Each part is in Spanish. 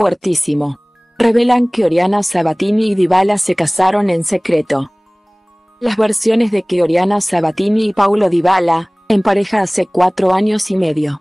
fuertísimo. Revelan que Oriana Sabatini y Dybala se casaron en secreto. Las versiones de que Oriana Sabatini y Paulo Dybala, en pareja hace cuatro años y medio,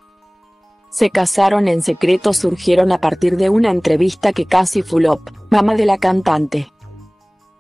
se casaron en secreto surgieron a partir de una entrevista que Casi Fulop, mamá de la cantante,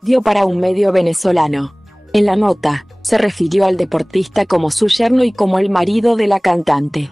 dio para un medio venezolano. En la nota, se refirió al deportista como su yerno y como el marido de la cantante.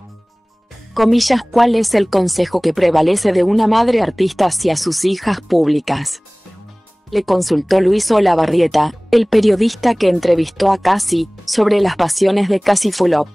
Comillas, ¿cuál es el consejo que prevalece de una madre artista hacia sus hijas públicas? Le consultó Luis Olavarrieta, el periodista que entrevistó a Casi, sobre las pasiones de Casi Fulop.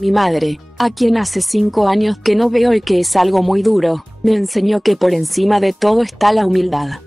Mi madre, a quien hace cinco años que no veo y que es algo muy duro, me enseñó que por encima de todo está la humildad.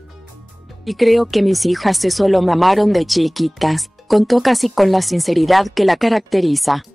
Y creo que mis hijas eso lo mamaron de chiquitas, contó casi con la sinceridad que la caracteriza.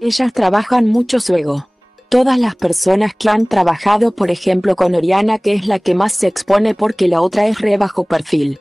Ellas trabajan mucho su ego. Todas las personas que han trabajado por ejemplo con Oriana que es la que más se expone porque la otra es re bajo perfil.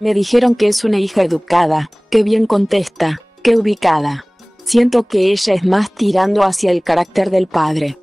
Me dijeron que es una hija educada, que bien contesta, que ubicada. Siento que ella es más tirando hacia el carácter del padre.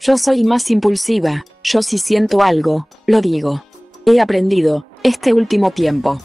Yo soy más impulsiva, yo si siento algo, lo digo. He aprendido, este último tiempo,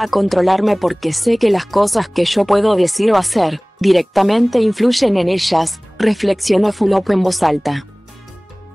a controlarme porque sé que las cosas que yo puedo decir o hacer, directamente influyen en ellas, reflexionó Fulop en voz alta.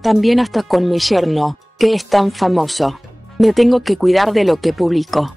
También hasta con mi yerno, que es tan famoso. Me tengo que cuidar de lo que publico.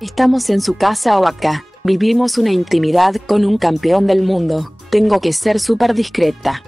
Estamos en su casa o acá, vivimos una intimidad con un campeón del mundo, tengo que ser súper discreta.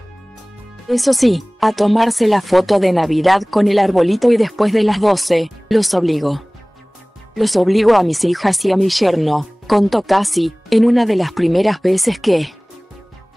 Eso sí, a tomarse la foto de Navidad con el arbolito y después de las 12, los obligo. Los obligo a mis hijas y a mi yerno, contó casi, en una de las primeras veces que...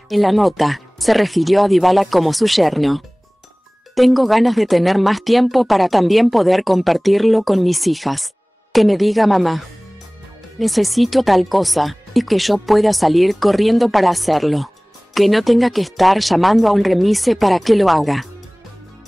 En la nota, se refirió a Dybala como su yerno. Tengo ganas de tener más tiempo para también poder compartirlo con mis hijas. Que me diga mamá. Necesito tal cosa, y que yo pueda salir corriendo para hacerlo que no tenga que estar llamando a un remise para que lo haga.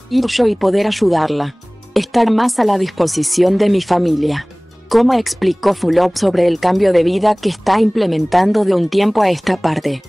Ir yo y poder ayudarla. Estar más a la disposición de mi familia. Como explicó Fulop sobre el cambio de vida que está implementando de un tiempo a esta parte.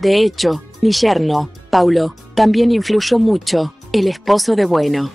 De hecho, mi yerno, Paulo, también influyó mucho, el esposo de Bueno.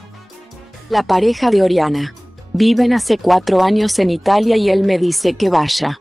La pareja de Oriana. Viven hace cuatro años en Italia y él me dice que vaya.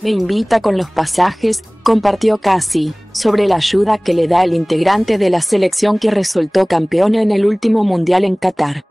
Me invita con los pasajes, compartió casi, sobre la ayuda que le da el integrante de la selección que resultó campeón en el último mundial en Qatar.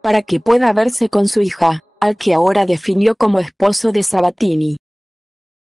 Para que pueda verse con su hija, al que ahora definió como esposo de Sabatini.